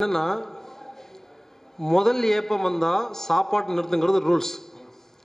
என்னன்னா முதல் ஏப்பம் வந்தால் சாப்பாடு நிறுத்துங்கிறது ரூல்ஸ்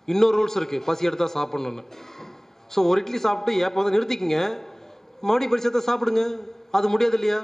இன்னொரு ரூல்ஸ் இருக்குது பசி எடுத்தால் சாப்பிட்ணுன்னு ஸோ ஒரு இட்லி சாப்பிட்டு ஏப்பம் வந்து நிறுத்திக்கங்க. மறுபடியும் பரிசத்தை சாப்பிடுங்க. அது முடியாது இல்லையா?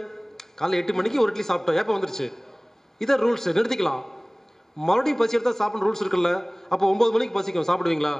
காலைல எட்டு மணிக்கு ஒரு இட்லி சாப்பிட்டோம் ஏப்பம் வந்துருச்சு. இதான் ரூல்ஸ் நிறுத்திக்கலாம். மறுபடியும் பசி எடுத்தால் சாப்பிட்ற ரூல்ஸ் இருக்குல்ல? அப்போ ஒம்பது மணிக்கு பசிக்கும் சாப்பிடுவீங்களா?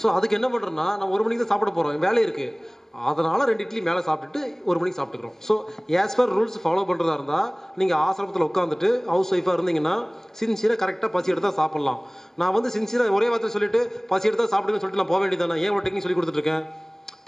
ஸோ அதுக்கு என்ன பண்ணுறோன்னா நம்ம ஒரு மணிக்கு தான் சாப்பிட போகிறோம் வேலை இருக்குது அதனால் ரெண்டு இட்லி மேலே சாப்பிட்டுட்டு ஒரு மணிக்கு சாப்பிட்டுக்கிறோம். So as per rules follow பண்ணுறதா இருந்தால் நீங்கள் ஆசிரமத்தில் உட்காந்துட்டு ஹவுஸ் ஒய்ஃபாக இருந்தீங்கன்னா சின்சியராக கரெக்டாக பசி எடுத்தால் சாப்பிட்லாம். நான் வந்து சின்சியராக ஒரே வார்த்தை சொல்லிட்டு பசி எடுத்தால் சாப்பிடுங்கன்னு சொல்லிட்டு நான் போக வேண்டியதானே ஏன் ஒரு டெக்னிக் சொல்லி கொடுத்துட்ருக்கேன்?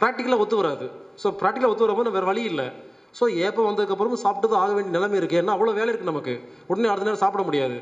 ப்ராக்டிக்கலாக ஒத்து வராது. ஸோ ப்ராக்டிக்கலாக ஒத்து வரப்போ வேறு வழி இல்லை. ஸோ ஏப்போ வந்ததுக்கப்புறம் சாப்பிட்டு தான் ஆக வேண்டிய நிலைமை இருக்குது ஏன்னா அவ்வளோ வேலை இருக்குது நமக்கு. உடனே அடுத்த நேரம் சாப்பிட முடியாது.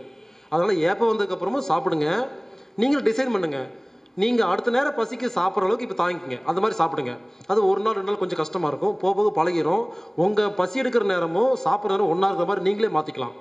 அதனால் ஏப்போ வந்ததுக்கப்புறமும் சாப்பிடுங்க. நீங்களும் டிசைன் பண்ணுங்கள் நீங்கள் அடுத்த நேரம் பசிக்கு சாப்பிட்ற அளவுக்கு இப்போ தாங்கிக்கங்க. அந்த மாதிரி சாப்பிடுங்க. அது ஒரு நாள் ரெண்டு நாள் கொஞ்சம் கஷ்டமாக இருக்கும். போக போக பழகிரும். உங்கள் பசி எடுக்கிற நேரமும் சாப்பிட்ற நேரம் ஒன்றா இருக்கிற மாதிரி நீங்களே மாற்றிக்கலாம்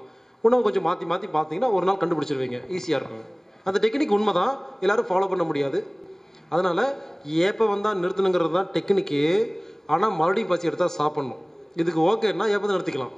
உணவு கொஞ்சம் மாற்றி மாற்றி பார்த்தீங்கன்னா ஒரு நாள் கண்டுபிடிச்சிருவீங்க. ஈஸியாக இருக்கும். அந்த டெக்னிக் உண்மை தான் எல்லோரும் ஃபாலோ பண்ண முடியாது. அதனால் ஏப்பம் வந்தால் நிறுத்தணுங்கிறது தான் டெக்னிக்கு ஆனால் மறுபடியும் பசி எடுத்தால் சாப்பிட்ணும். இதுக்கு ஓகேன்னா ஏப்பத்தை நிறுத்திக்கலாம்.